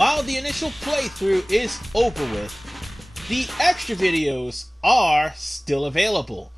while the initial playthrough is over with, the extra videos are still available.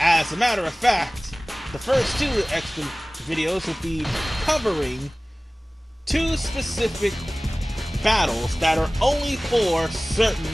As a matter of fact, the first two extra videos will be covering two specific battles that are only for certain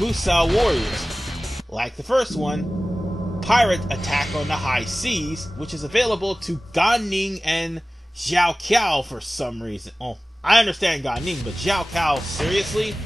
Musou warriors. Like the first one, Pirate Attack on the High Seas, which is available to Gan Ning and Xiao Qiao for some reason. Oh, I understand Gan Ning, but Xiao Qiao, seriously?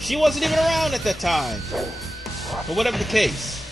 She wasn't even around at that time. But whatever the case,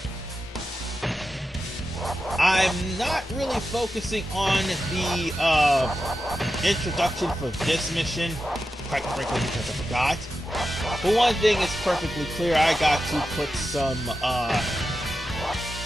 I'm not really focusing on the uh, introduction for this mission, quite frankly because I forgot. But one thing is perfectly clear, I got to put some uh,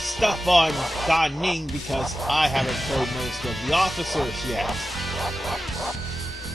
stuff on Gan Ning because I haven't played most of the officers yet.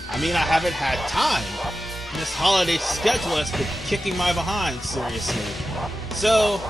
I mean, I haven't had time. This holiday schedule has been kicking my behind, seriously. So,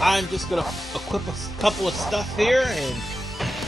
I'm just gonna equip a couple of stuff here, and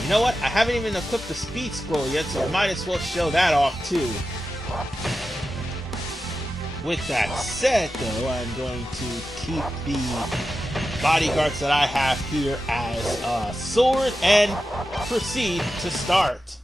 you know what? I haven't even equipped the speed scroll yet, so I might as well show that off too. With that said, though, I'm going to keep the bodyguards that I have here as uh, sword and proceed to start.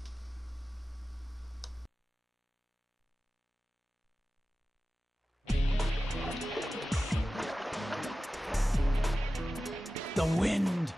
The wind,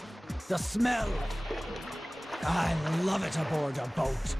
the smell. I love it aboard a boat.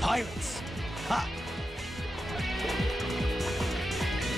Pirates! Ha!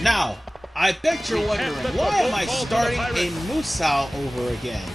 Now, I bet you're wondering, why am I starting a Musou over again?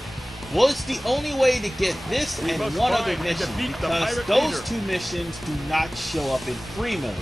Well, it's the only way to get this We and one other mission because those leader. two missions do not show up in free mode.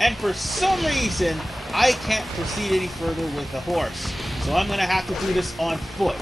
And for some reason, I can't proceed any further with the horse. So I'm going to have to do this on foot.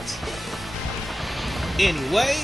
Anyway,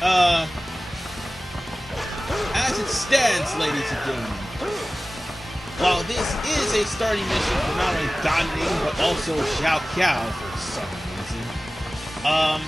uh, as it stands, ladies and gentlemen, while this is a starting mission for not only Ning, but also Xiao Qiao for some reason, um,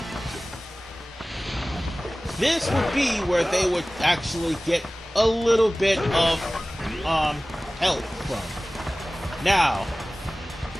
this would be where they would actually get a little bit of um, help from. Now,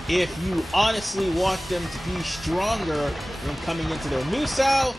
if you honestly want them to be stronger when coming into their Musou,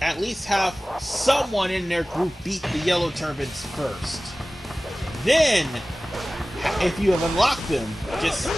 at least have someone in their group beat the Yellow Turbans first. Then, if you have unlocked them, just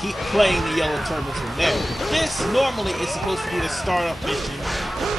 keep playing the Yellow Turbans from there. This normally is supposed to be the startup mission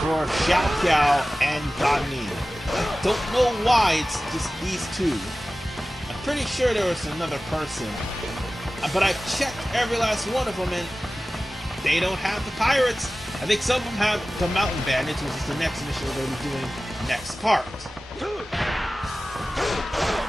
for Xiao Qiao and Gan I don't know why it's just these two. I'm pretty sure there was another person, but I've checked every last one of them and they don't have the pirates. I think some of them have the mountain bandits, which is the next mission we're going to be doing next part.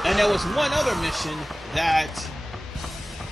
And there was one other mission that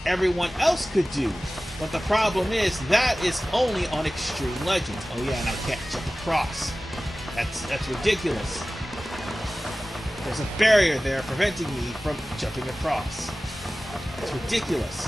everyone else could do. But the problem is that is only on Extreme Legends. Oh yeah, and I can't jump across. That's that's ridiculous. There's a barrier there preventing me from jumping across. It's ridiculous.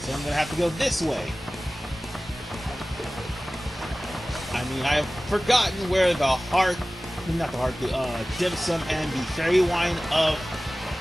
So I'm gonna have to go this way. I mean, I've forgotten where the heart, not the heart, the uh, dim sum and the fairy wine of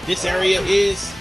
this area is.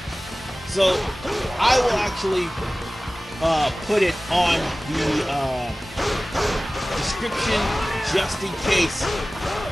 So I will actually uh, put it on the uh, description just in case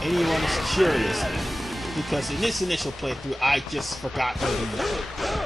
anyone is curious. Because in this initial playthrough, I just forgot where the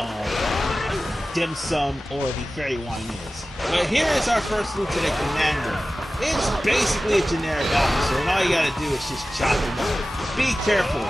uh, dim sum or the fairy wine is. But here is our first lieutenant commander. It's basically a generic officer, and all you gotta do is just chop him up. Be careful,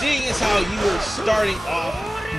seeing as how you were starting off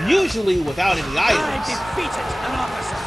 usually without any I items. defeated an officer!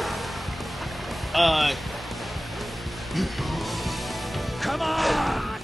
Uh, Come on!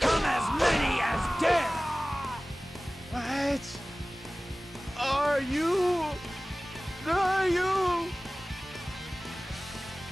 Come as many as dare! What? Are you? Are you?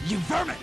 You vermin!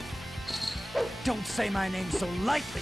Don't say my name so lightly!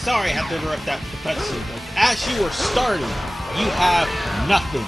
Sorry, I have to interrupt that cutscene, but as you are starting, you have nothing.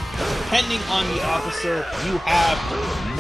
Depending on the officer, you have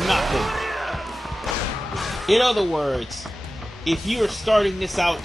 nothing. In other words, if you are starting this out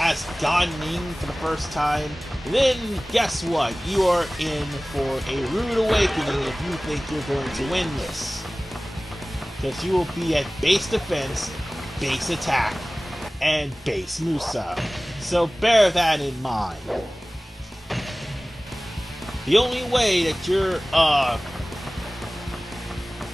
as Gan Ning for the first time, then guess what? You are in for a rude awakening if you think you're going to win this. Because you will be at base defense, base attack, and base Musou. So bear that in mind. The only way that your uh,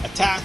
attack,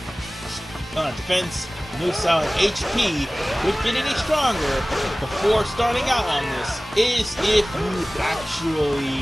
uh, defense, Musou, and HP would get any stronger before starting out on this is if you actually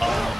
um,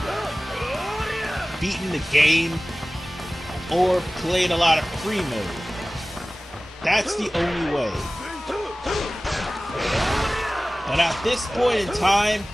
beaten the game or played a lot of free mode. That's the only way. But at this point in time,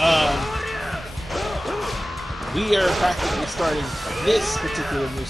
um, we are practically starting this particular new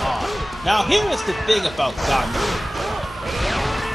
off. Now, here is the thing about Gan Ning.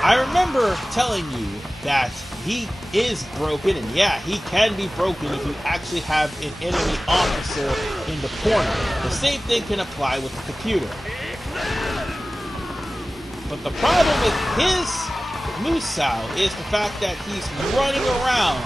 I remember telling you that he is broken, and yeah, he can be broken if you actually have an enemy officer in the corner. The same thing can apply with the computer. But the problem with his Musou is the fact that he's running around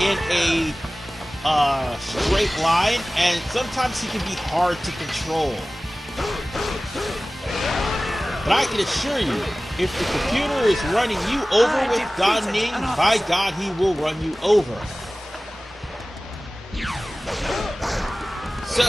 in a uh, straight line, and sometimes he can be hard to control. But I can assure you, if the computer is running you over with Gan Ning, by God, he will run you over. So,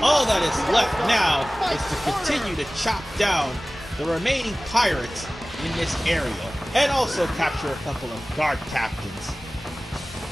all that is left now is to continue to chop down the remaining pirates in this area, and also capture a couple of guard captains.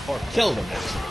Or kill them, actually.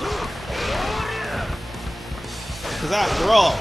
Because after all,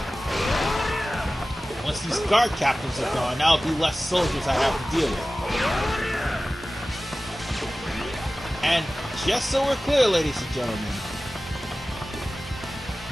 once these guard captains are gone, now it'll be less soldiers I have to deal with. And just so we're clear, ladies and gentlemen,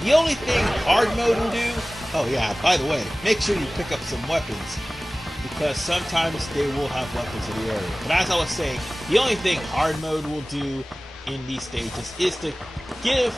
the only thing hard mode will do, oh yeah, by the way, make sure you pick up some weapons, because sometimes they will have weapons in the area. But as I was saying, the only thing hard mode will do in these stages is to give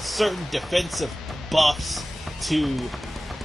certain defensive buffs to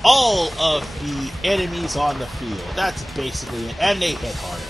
all of the enemies on the field. That's basically it. And they hit harder.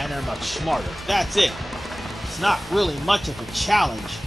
And they're much smarter. That's it. It's not really much of a challenge.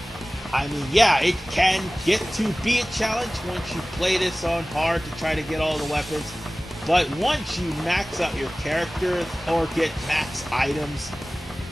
I mean, yeah, it can get to be a challenge once you play this on hard to try to get all the weapons. But once you max out your character or get max items,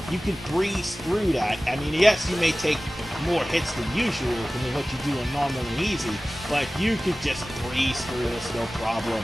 you can breeze through that. I mean, yes, you may take more hits than usual than what you do in normal and easy, but you could just breeze through this no problem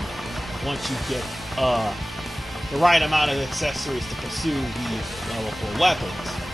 once you get uh, the right amount of accessories to pursue the level 4 weapons.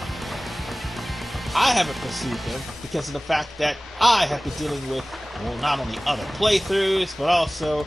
I haven't pursued them because of the fact that I have been dealing with, well, not only other playthroughs, but also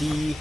the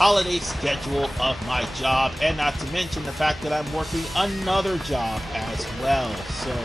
holiday schedule of my job, and not to mention the fact that I'm working another job as well. So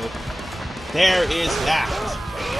there is that.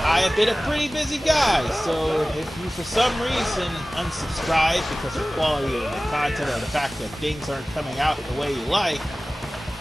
I have been a pretty busy guy, so if you for some reason unsubscribe because of quality of the content or the fact that things aren't coming out the way you like,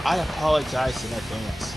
I apologize in advance.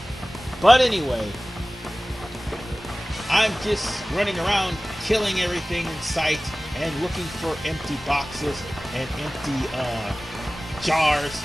But anyway, I'm just running around killing everything in sight and looking for empty boxes and empty uh, jars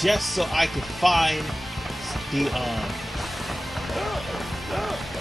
just so I could find the uh,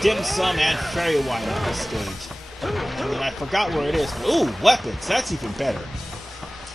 dim sum and fairy wine on this stage. And I forgot where it is. Ooh, weapons. That's even better.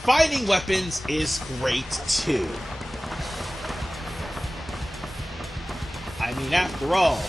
Finding weapons is great too. I mean, after all,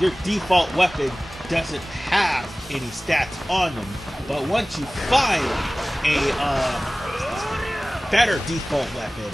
your default weapon doesn't have any stats on them. But once you find a uh, better default weapon,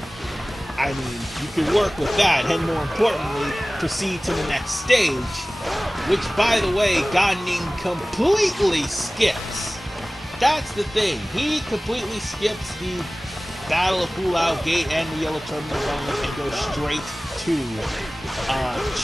I mean, you can work with that, and more importantly, proceed to the next stage, which, by the way, Gan Ning completely skips. That's the thing. He completely skips the Battle of Hulao Gate and the Yellow Terminal Zone and goes straight to uh.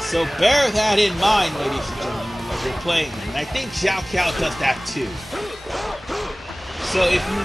So bear that in mind, ladies and gentlemen, you're playing. And I think Xiao Qiao does that too. So if you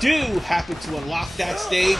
do happen to unlock that stage,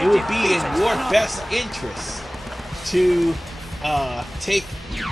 it would be in your best interest to uh, take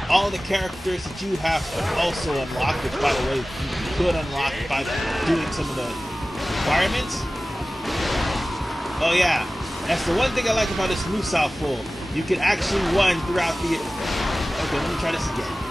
all the characters that you have also unlocked, which by the way, you could unlock by doing some of the requirements. Oh yeah, that's the one thing I like about this Musou full. You can actually run throughout the... Okay, let me try this again.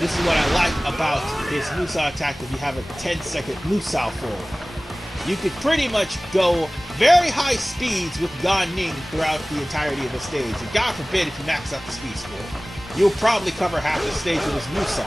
This is what I like about this Musou attack if you have a 10 second Musou full. You could pretty much go very high speeds with Gan Ning throughout the entirety of the stage. And God forbid if you max out the speed full. You'll probably cover half the stage with his Musou.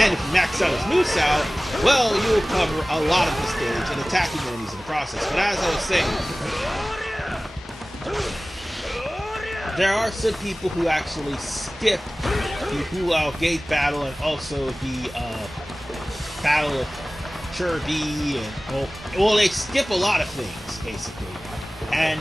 And if you max out his Musou, well, you'll cover a lot of the stage and attacking enemies in the process. But as I was saying, there are some people who actually skip the Hulao Gate battle and also the uh, battle of Chibi and well, well, they skip a lot of things basically, and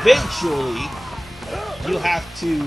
eventually you'll have to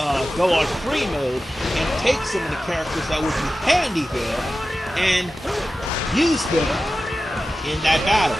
uh, go on free mode and take some of the characters that would be handy there and use them in that battle.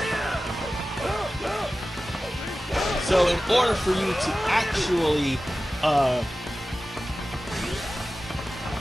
So in order for you to actually uh,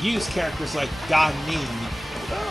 use characters like Gan Ning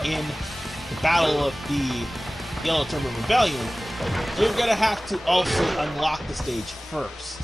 in the Battle of the Yellow Turban Rebellion, you're gonna have to also unlock the stage first.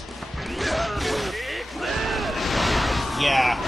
Yeah.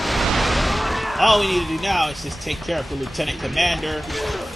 All we need to do now is just take care of the Lieutenant Commander,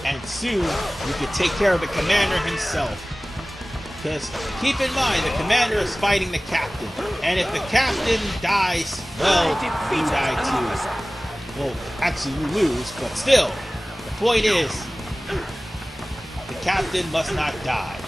and soon we can take care of the Commander himself. Because keep in mind, the commander is fighting the captain. And if the captain dies, well, you die too. Well, actually, you lose, but still, the point is, the captain must not die.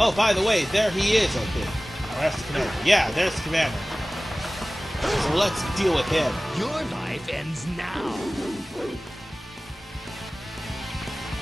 Oh, by the way, there he is, I think. Oh, that's the commander. Yeah, there's the commander. So let's deal with him. Your life ends now.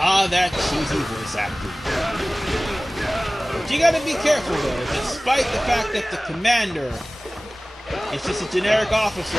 Ah, that cheesy voice acting. You gotta be careful though, despite the fact that the commander is just a generic officer,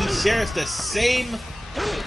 he shares the same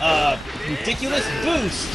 uh, ridiculous boost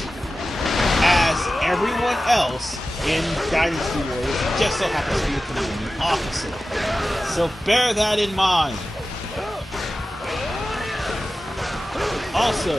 as everyone else in Dynasty Warriors, just so happens to be a commanding officer. So bear that in mind. Also,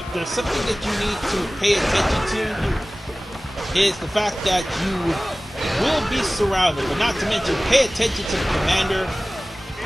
if there's something that you need to pay attention to is the fact that you will be surrounded, but not to mention pay attention to the commander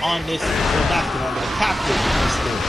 on this, well not commander, the captain on this thing.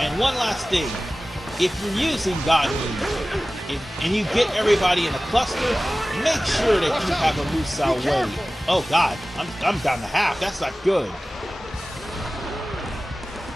And one last thing, if you're using God if, and you get everybody in a cluster, make sure that you have a Musou way. Oh god, I'm, I'm down to half, that's not good.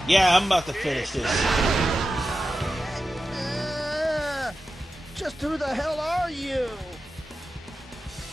Yeah, I'm about to finish this. Who the hell are you?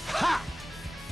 Ha!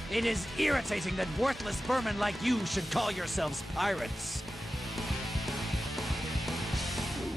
It is irritating that worthless vermin like you should call yourselves pirates.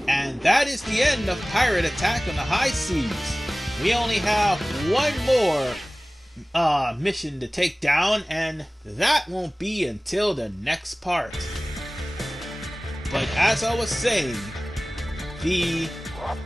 And that is the end of Pirate Attack on the High Seas. We only have one more uh, mission to take down, and that won't be until the next part. But as I was saying, the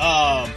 um,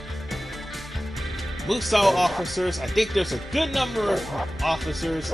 Musou officers, I think there's a good number of officers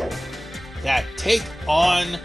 that take on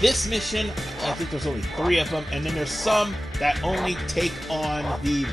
this mission. I think there's only three of them, and then there's some that only take on the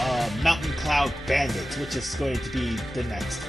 uh, Mountain Cloud Bandits, which is going to be the next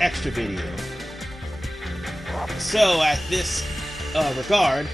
extra video. So, at this uh, regard,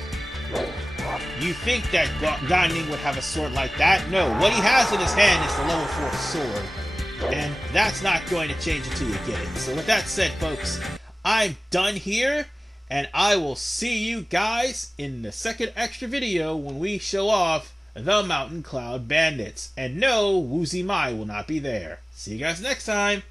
you think that Ga- Gan Ning would have a sword like that? No, what he has in his hand is the level 4 sword. And that's not going to change until you get it. So with that said, folks, I'm done here. And I will see you guys in the second extra video when we show off the Mountain Cloud Bandits. And no, Woozy Mai will not be there. See you guys next time.